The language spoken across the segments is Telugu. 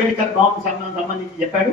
అంబేద్కర్ భవన్ సంబంధించి చెప్పాడు.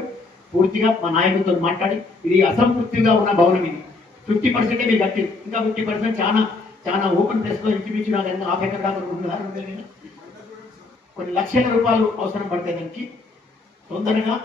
పూర్తిగా మా నాయకులతో మాట్లాడి ఇది అసంపూర్తిగా ఉన్న భవనం ఇది. ఫిఫ్టీ పర్సెంటే మీరు కట్టింది ఇంకా ఫిఫ్టీ పర్సెంట్ చాలా చాలా ఓపెన్ ప్లేస్లో ఇంచుమించు నాకు ఎంత హాఫ్ ఎకర్ దాకా కొన్ని లక్షల రూపాయలు అవసరం పడతాయి దానికి. తొందరగా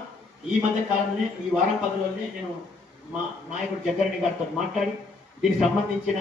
ఈ మధ్య కాలంలోనే ఈ వారం పదిలోనే నేను మా నాయకుడు జగ్గారెడ్డి గారితో మాట్లాడి దీనికి సంబంధించిన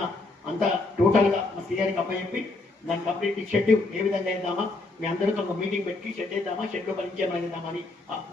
అంత టోటల్గా మా సీఆర్కి అప్పచెప్పి దాని కంప్లీట్ షెడ్ ఏ విధంగా వేద్దామా మీ అందరితో ఒక మీటింగ్ పెట్టి షెడ్ వేద్దామా షెడ్లో పనిచేయమని వేద్దామని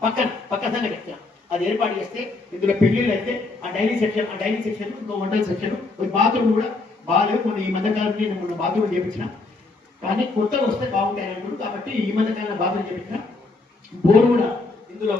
పక్కన పక్క సంగతి చెప్తాను అది ఏర్పాటు చేస్తే ఇందులో పెళ్ళిళ్ళు అయితే ఆ డైనింగ్ సెక్షన్ ఆ డైనింగ్ సెక్షన్ ఇంకో వంటల సెక్షన్ ఒక బాత్రూమ్ కూడా బాగాలేవు కొన్ని ఈ మధ్యకాలం నేను మొన్న బాత్రూమ్ చేయించిన కానీ కొత్తగా వస్తే బాగుంటాయి అంటారు కాబట్టి ఈ మధ్యకాలం బాత్రూమ్ చేపించిన. బోర్ కూడా ఇందులో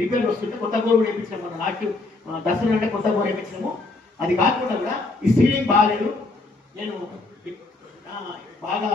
రిపేర్ వస్తుంటే కొత్త బోర్ కూడా వేయించినాం మన లాస్ట్ దసరా అంటే కొత్త బోర్ వేయించినాము అది కాకుండా కూడా ఈ సీలింగ్ బాగాలేదు. నేను బాగా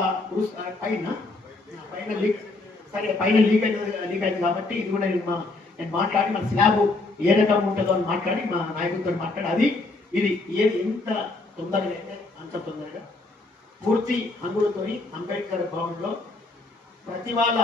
పైన పైన లీక్ సరే పైన లీక్ అయితే లీక్ అయింది కాబట్టి ఇది కూడా నేను మా నేను మాట్లాడి మన స్లాబ్ ఏ రకంగా ఉంటుందో అని మాట్లాడి మా నాయకులతో మాట్లాడి అది ఇది ఏది ఎంత తొందరగా అయితే అంత తొందరగా పూర్తి హంగులతో అంబేద్కర్ భవన్లో ప్రతి వాళ్ళ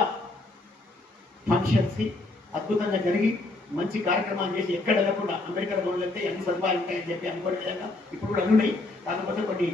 ఫంక్షన్స్కి అద్భుతంగా జరిగి మంచి కార్యక్రమాలు చేసి ఎక్కడ వెళ్ళకుండా అంబేద్కర్ భవన్లో వెళ్తే అన్ని సదుపాయాలు ఉంటాయని చెప్పి అనుకునే విధంగా ఇప్పుడు కూడా అన్ని ఉన్నాయి. కాకపోతే కొన్ని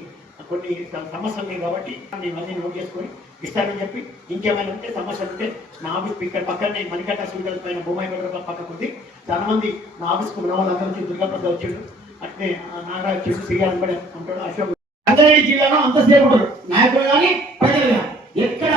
కొన్ని సమస్యలు ఉన్నాయి కాబట్టి నేను మళ్ళీ నోట్ చేసుకొని ఇస్తానని చెప్పి ఇంకేమైనా ఉంటే సమస్యలు ఉంటే నా ఆఫీస్ ఇక్కడ పక్కనే మణికట్ట సూర్యుల పైన బొమ్మాయి పడవ పక్కకు ఉంది చాలా మంది నా ఆఫీస్కు ఉన్న వాళ్ళందరూ వచ్చి దుర్గాప్రసాద్ వచ్చాడు అట్నే నాగరాజు వచ్చాడు శ్రీరామ్ కూడా ఉంటాడు అశోక్ రంగారెడ్డి జిల్లాలో అంతసేపు ఉంటారు నాయకులు కానీ ప్రజలు కానీ ఎక్కడ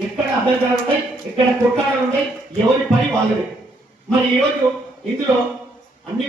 ఎక్కడ అభ్యంతరాలు ఉంటాయి ఎక్కడ కొట్టాలు ఉంటాయి ఎవరి పని వాళ్ళది మరి ఈరోజు ఇందులో అన్ని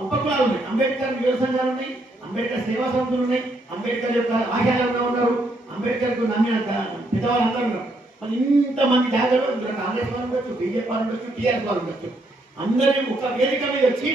ఉపకులాలు ఉన్నాయి అంబేద్కర్ యువ సంఘాలు ఉన్నాయి అంబేద్కర్ సేవా సంస్థలు ఉన్నాయి. అంబేద్కర్ యొక్క ఆశయాలు ఉన్నారు. అంబేద్కర్కు నమ్మిన పెద్దవాళ్ళందరూ ఉన్నారు. మరి ఇంతమంది జాతరలో ఇందులో కాంగ్రెస్ వాళ్ళు ఉండొచ్చు బీజేపీ వాళ్ళు ఉండొచ్చు టీఆర్ఎస్ వాళ్ళు ఉండొచ్చు. అందరినీ ఒక వేదిక మీద వచ్చి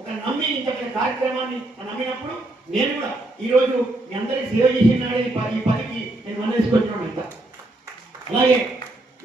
ఒక నమ్మి ఇంత కార్యక్రమాన్ని నమ్మినప్పుడు నేను కూడా ఈరోజు మీ అందరికీ సేవ చేసినాడే ఈ పదికి పనికి నేను మన తీసుకొచ్చినాను ఇంత అలాగే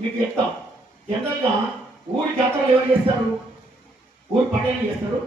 మీకు చెప్తాం. జనరల్గా ఊరి జాతరలు ఎవరు చేస్తారు? ఊరి పటేలు చేస్తారు?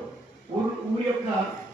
ఊరు ఊరి యొక్క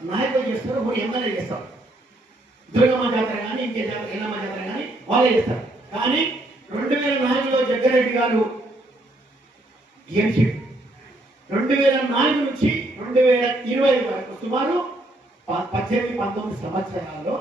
నాయకులు చేస్తారు ఊరి ఎమ్మెల్యే చేస్తారు. దుర్గమ్మ జాతర కానీ ఇంకే జాతర ఎల్లమ్మ జాతర కానీ వాళ్ళే చేస్తారు. కానీ రెండు వేల నాలుగులో జగ్గారెడ్డి గారు గెలిచి రెండు వేల నాలుగు నుంచి రెండు వేల ఇరవై వరకు సుమారు ప- పద్దెనిమిది పంతొమ్మిది సంవత్సరాల్లో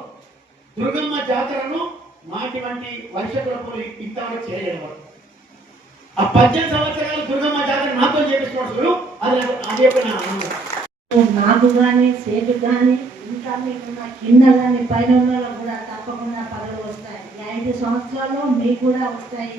దుర్గమ్మ జాతరను మాటి వంటి వర్షకులపులు ఇంతవరకు చేయలేవారు ఆ పద్దెనిమిది సంవత్సరాలు దుర్గమ్మ జాతర నాతో చేపించుకోవచ్చు అది అది యొక్క నా ఆనందం. నాకు కానీ సేటు కానీ ఇంకా మీకున్న కింద కానీ పైన ఉన్న కూడా తప్పకుండా పనులు వస్తాయి. ఈ ఐదు సంవత్సరాలు మీకు కూడా వస్తాయి.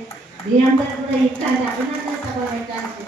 మీ అందరూ కూడా ఇట్లాంటి అభినందన సభ పెట్టాల్సి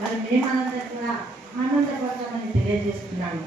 మరి మేమందరూ కూడా ఆనందపడతామని తెలియజేస్తున్నాను.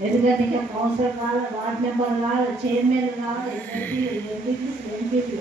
ఎందుకంటే ఇంకా కౌన్సిలర్ కావాలి వార్డ్ మెంబర్ కావాలి చైర్మన్ కావాలి ఎంపీ ఎంపీలు ఎంపీపీ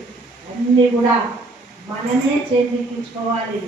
అన్నీ కూడా మనమే చేయించుకోవాలి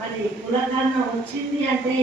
మరి కులకరణ వచ్చింది అంటే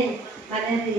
అనేది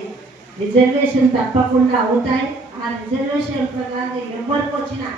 రిజర్వేషన్ తప్పకుండా అవుతాయి. ఆ రిజర్వేషన్ ప్రకారం ఎవరికి వచ్చినా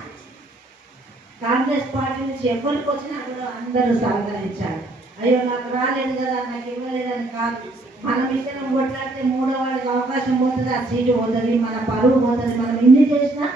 కాంగ్రెస్ పార్టీ నుంచి ఎవరికి వచ్చినా కూడా అందరూ సహకరించాలి. అయ్యో నాకు రాలేదు కదా నాకు ఇవ్వలేదని కాదు. మనం ఇద్దరం కొట్లాడితే మూడో వాళ్ళకి అవకాశం పోతుంది ఆ సీటు పోతుంది మన పరువు పోతుంది. మనం ఇన్ని చేసినా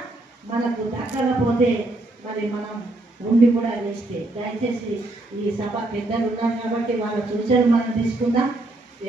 మనకు దక్కకపోతే మరి మనం ఉండి కూడా వేస్తే. దయచేసి ఈ సభ పెద్దలు ఉన్నారు కాబట్టి వాళ్ళ సూచనలు మనం తీసుకుందాం.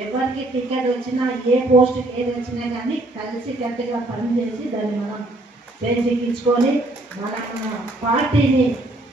ఎవరికి టికెట్ వచ్చినా ఏ పోస్ట్కి ఏది వచ్చినా కానీ కలిసి గట్టిగా పనిచేసి దాన్ని మనం చేయించుకొని మన పార్టీని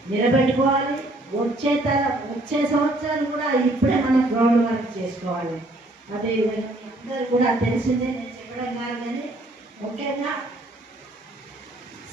నిలబెట్టుకోవాలి. వచ్చే తర వచ్చే సంవత్సరాలు కూడా ఇప్పుడే మనం గ్రౌండ్ వర్క్ చేసుకోవాలి. అదే అందరూ కూడా తెలిసిందే నేను చెప్పడం కాదు కానీ ముఖ్యంగా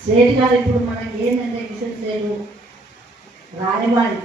సేటి గారు ఇప్పుడు మనకి ఏంటంటే విషయం లేదు. రాయబారి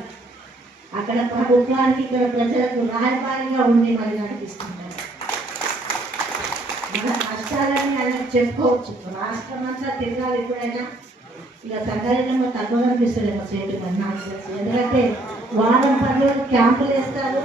అక్కడ ప్రభుత్వానికి ఇక్కడ ప్రజలకు రాయబారిగా ఉండి మరి నడిపిస్తున్నారు మన కష్టాలని ఆయన చెప్పుకోవచ్చు. రాష్ట్రం అంతా తిరగాలి ఎప్పుడైనా. ఇక సంగారెడ్డి తక్కువ కనిపిస్తుందేమో సేటు ఎందుకంటే వారం పది రోజులు క్యాంపులు వేస్తారు.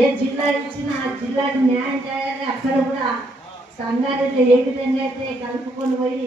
ఏ జిల్లా ఇచ్చినా ఆ జిల్లాకి న్యాయం చేయాలి. అక్కడ కూడా సంఘాలు ఏ విధంగా అయితే కలుపుకొని పోయి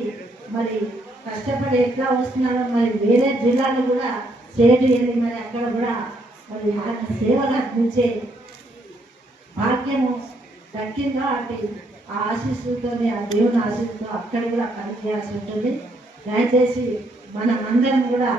మరి కష్టపడి ఎట్లా వస్తున్నారో మరి వేరే జిల్లాలు కూడా సేటు వెళ్ళి మరి అక్కడ కూడా మరి ఆయన సేవలు అందించే భాగ్యము దక్కిందో అంటే ఆ ఆశీస్సుతోనే ఆ దేవుని ఆశీస్సుతో అక్కడ కూడా పనిచేయాల్సి ఉంటుంది. దయచేసి మనం అందరం కూడా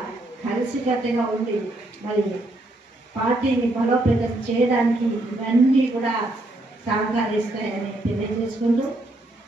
కలిసికట్టుగా ఉండి మరి పార్టీని బలోపేతం చేయడానికి ఇవన్నీ కూడా సహకరిస్తాయని తెలియజేసుకుంటూ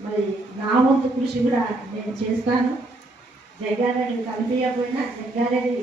మరి నా వంతు కృషి కూడా నేను చేస్తాను. జగ్గారెడ్డి కనిపించకపోయినా జగ్గారెడ్డి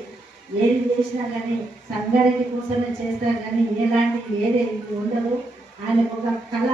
ఏది చేసినా కానీ సంగారెడ్డి కోసమే చేస్తారు కానీ ఎలాంటి ఏదైతే ఇది ఉండదు ఆయనకు ఒక కళ.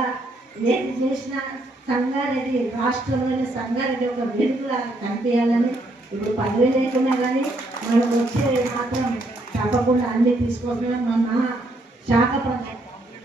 ఏది చేసినా సంగారెడ్డి రాష్ట్రంలోని సంగారెడ్డి ఒక వెలుగులా కనిపించాలని ఇప్పుడు పదవి లేకున్నా కానీ మనం వచ్చే మాత్రం తప్పకుండా అన్ని తీసుకొస్తున్నాం మన శాఖ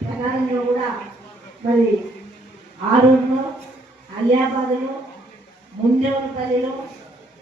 ప్రకారంలో కూడా మరి ఆరూరులో అలియాబాద్లో ముందేవరపల్లిలో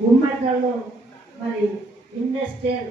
గుమ్మడిలో మరి ఇండస్ట్రియల్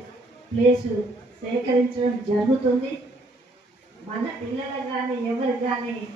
ప్లేసు సేకరించడం జరుగుతుంది. మన పిల్లలకు కానీ ఎవరు కానీ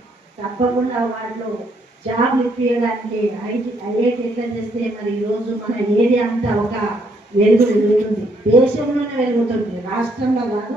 తప్పకుండా వాళ్ళు జాబ్ ఇప్పించడానికి ఐటీ ఐఐటి ఎట్లా చేస్తే మరి ఈరోజు మన ఏరియా అంతా ఒక వెలుగు వెలుగుతుంది. దేశంలోనే వెలుగుతుంది. రాష్ట్రంలో కాదు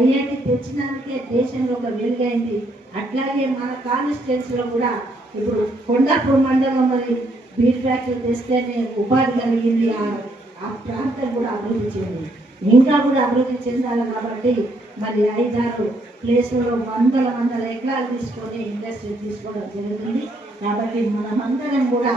ఐఐటి తెచ్చినందుకే దేశంలో ఒక వెలుగైంది. అట్లాగే మన కాన్స్టిట్యున్సీలో కూడా ఇప్పుడు కొండాపూర్ మండలం మరి బీర్ ఫ్యాక్టరీ తెస్తేనే ఉపాధి కలిగింది. ఆ- ఆ ప్రాంతం కూడా అభివృద్ధి చెందింది. ఇంకా కూడా అభివృద్ధి చెందాలి కాబట్టి మరి ఐదారు ప్లేసుల్లో వందల వందల ఎకరాలు తీసుకొని ఇండస్ట్రీ తీసుకోవడం జరుగుతుంది. కాబట్టి మనమందరం కూడా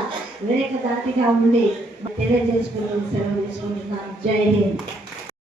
ఏకదాటిగా ఉండి తెలియజేసుకుంటూ సెలవు తీసుకుంటున్నాం. జై హింద్.